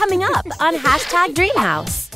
Coming up on hashtag Dreamhouse.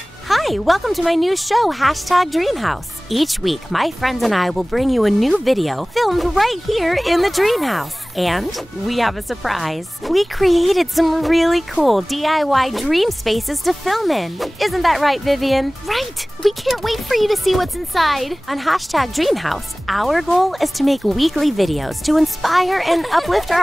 Hi, welcome to my new show, Hashtag Dreamhouse. Each week, my friends and I will bring you a new video filmed right here in the Dreamhouse. And we have a surprise. We created some really cool DIY dream spaces to film in. Isn't that right, Vivian? Right! We can't wait for you to see what's inside. On hashtag Dreamhouse, our goal is to make weekly videos to inspire and uplift our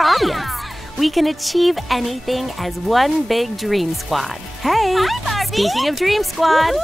audience. We can achieve anything as one big dream squad. Hey! Speaking of Dream Squad,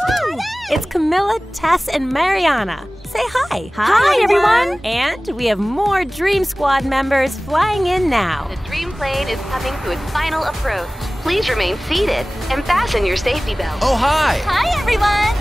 it's Camilla, Tess, and Mariana. Say hi. Hi, everyone. And we have more Dream Squad members flying in now. The dream plane is coming to its final approach. Please remain seated and fasten your safety belt. Oh, hi! Hi, everyone!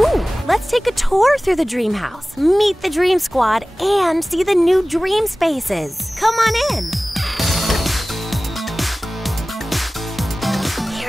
Ooh, let's take a tour through the Dream House, meet the Dream Squad, and see the new dream spaces. Come on in.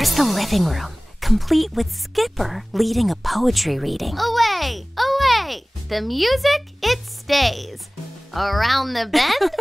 Here's the living room, complete with Skipper leading a poetry reading. Away! Away! The music, it stays. Around the bend,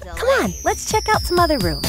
the. Come on, let's check out some other rooms.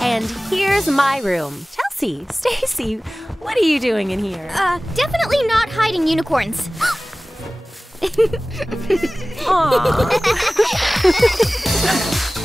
And here's my room. Chelsea, Stacie, what are you doing in here? Uh, definitely not hiding unicorns. Aw.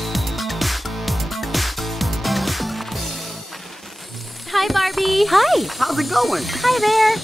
Hi, Barbie. Hi. How's it going? Hi there.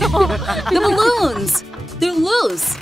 The balloons! They're loose!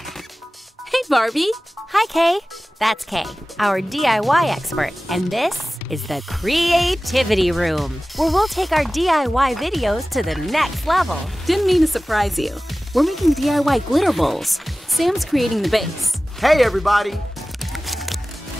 Hey, Barbie! Hi, Kay. That's Kay, our DIY expert. And this is the Creativity Room, where we'll take our DIY videos to the next level. Didn't mean to surprise you. We're making DIY glitter bowls. Sam's creating the base. Hey, everybody.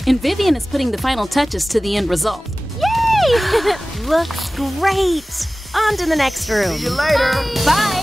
And Vivian is putting the final touches to the end result. Yay! Looks great. On to the next room. See you later. Bye!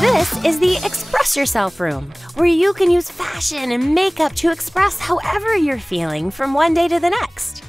This is the Express Yourself room, where you can use fashion and makeup to express however you're feeling from one day to the next.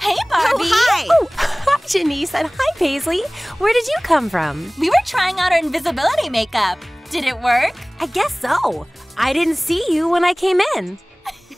Hey, oh, Barbie! Oh, hi! Oh, hi, Janice, and hi, Paisley. Where did you come from? We were trying out our invisibility makeup. Did it work? I guess so. I didn't see you when I came in.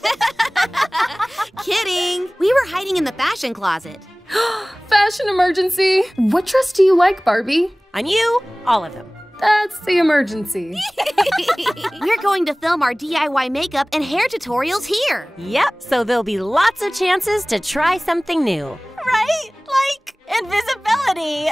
Kidding! We were hiding in the fashion closet. Fashion emergency! What dress do you like, Barbie? On you, all of them. That's the emergency. We're going to film our DIY makeup and hair tutorials here. Yep, so there'll be lots of chances to try something new. Right? Like invisibility.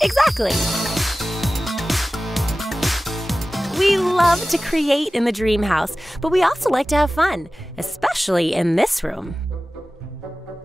Exactly. We love to create in the dream house, but we also like to have fun, especially in this room.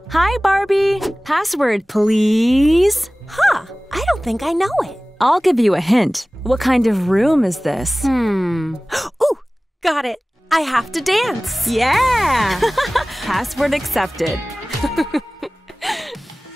Hi, Barbie. Password, please. Huh, I don't think I know it. I'll give you a hint. What kind of room is this? Hmm. Ooh, got it. I have to dance. Yeah! Password accepted.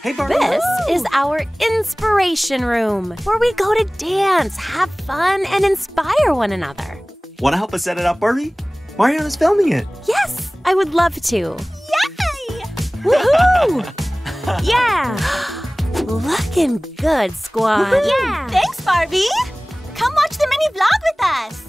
Hey, Barbie. This is our inspiration room, where we go to dance, have fun, and inspire one another. Want to help us set it up, Barbie? Mariana's filming it. Yes, I would love to. Yay! Woohoo! yeah! Looking good, squad. Yeah. Thanks, Barbie. Come watch the mini vlog with us.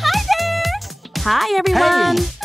Hi there. Hi, everyone.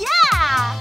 Yeah.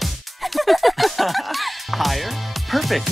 Higher. Perfect.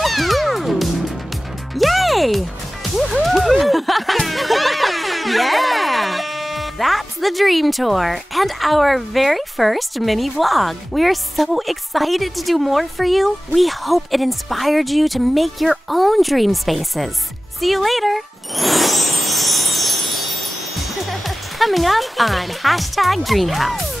Yay! Yeah! That's the Dream Tour and our very first mini vlog. We're so excited to do more for you. We hope it inspired you to make your own dream spaces. See you later. Coming up on hashtag Dreamhouse.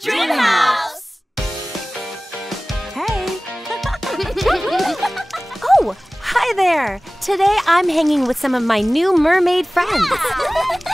Dreamhouse. There. Today I'm hanging with some of my new mermaid friends.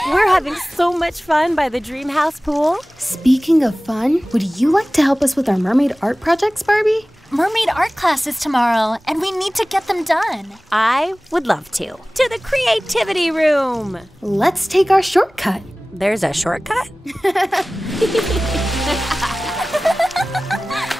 We're having so much fun by the Dreamhouse pool. Speaking of fun, would you like to help us with our mermaid art projects, Barbie? Mermaid art classes tomorrow, and we need to get them done. I would love to. To the creativity room. Let's take our shortcut. There's a shortcut?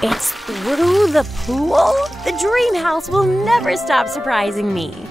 It's through the pool? The dream house will never stop surprising me.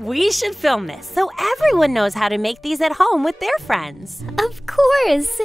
we should film this so everyone knows how to make these at home with their friends. Of course.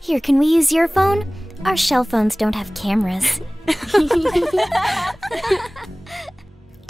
Here, can we use your phone? Our shell phones don't have cameras.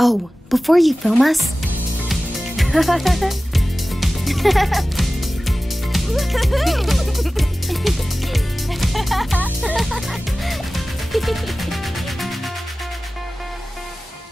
Oh, before you film us,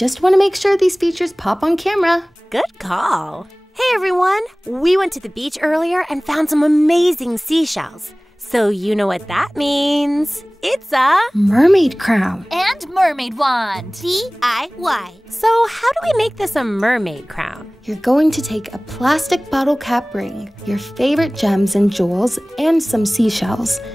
just want to make sure these features pop on camera. Good call. Hey everyone, we went to the beach earlier and found some amazing seashells. So you know what that means. It's a. Mermaid crown. And mermaid wand. DIY. So, how do we make this a mermaid crown? You're going to take a plastic bottle cap ring, your favorite gems and jewels, and some seashells.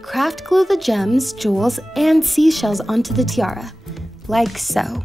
Craft glue the gems, jewels, and seashells onto the tiara, like so.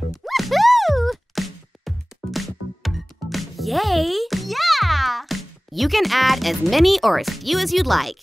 Yay! Yeah! You can add as many or as few as you'd like.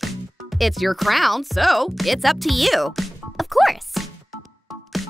It's your crown, so it's up to you. Of course.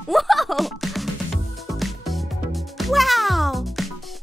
Whoa! Wow!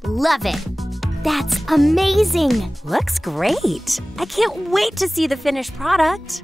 Love it. That's amazing. Looks great. I can't wait to see the finished product.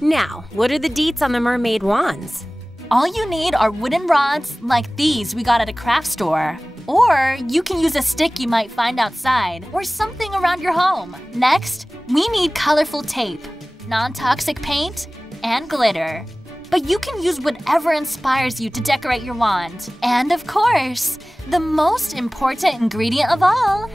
Now, what are the deets on the mermaid wands? All you need are wooden rods like these we got at a craft store. Or you can use a stick you might find outside, or something around your home. Next, we need colorful tape, non toxic paint, and glitter. But you can use whatever inspires you to decorate your wand. And of course, the most important ingredient of all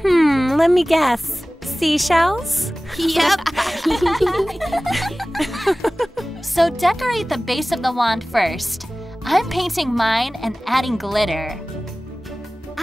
Hmm, let me guess. Seashells? Yep. So decorate the base of the wand first. I'm painting mine and adding glitter.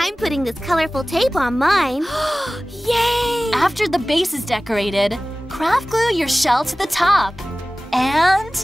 I'm putting this colorful tape on mine. Yay! After the base is decorated, craft glue your shell to the top. And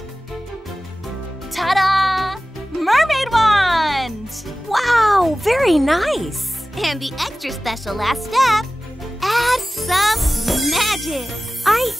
ta-da! Mermaid wand! Wow, very nice. And the extra special last step add some magic. I.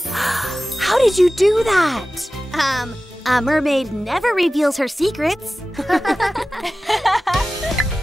How did you do that? Um, a mermaid never reveals her secrets.